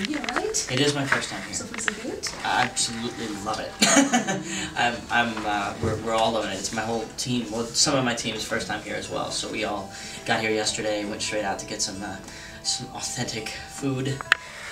It is my first time here. So was it good? I absolutely love it. I'm, I'm, uh, we're, we're all loving it. It's my whole team. Well, some of my team's first time here as well. So we all got here yesterday, and went straight out to get some, uh, some authentic food,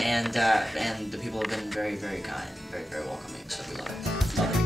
and uh, and the people have been very, very kind, very, very welcoming. So we love it. Love it.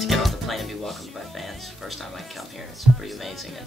To get off the plane and be welcomed by fans, first time I come here, it's pretty amazing. And,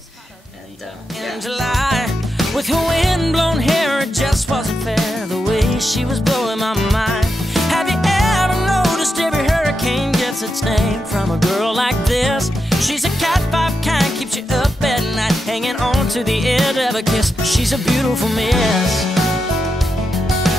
and uh, yeah. With her windblown hair. It just wasn't fair the way she was blowing my mind. Have you ever noticed every hurricane gets its name from a girl like this? She's a cat five kind, keeps you up at night, hanging on to the end of a kiss. She's a beautiful miss.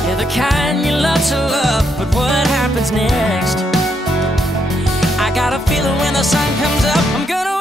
Yeah, the kind you love to love, but what happens next? I got a feeling when the sun comes up, I'm gonna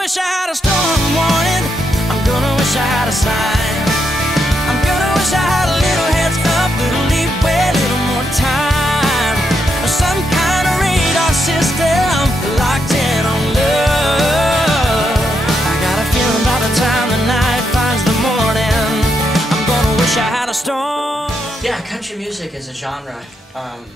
country music is a genre um,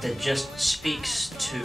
that just speaks to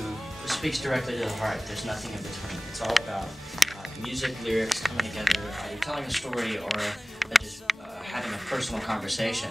speaks directly to the heart. There's nothing in between. It's all about uh, music, lyrics coming together, either telling a story or uh, just uh, having a personal conversation.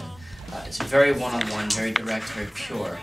Uh, it's very one-on-one, very direct, very pure,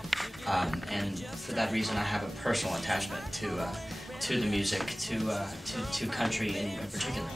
um, and for that reason, I have a personal attachment to uh, to the music, to uh, to, to country in particular.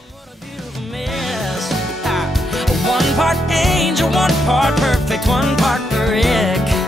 Part angel, one part perfect, one part brick.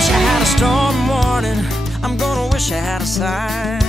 Wish I had a storm warning. I'm gonna wish I had a sign.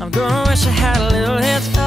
I'm gonna wish I had a little heads up,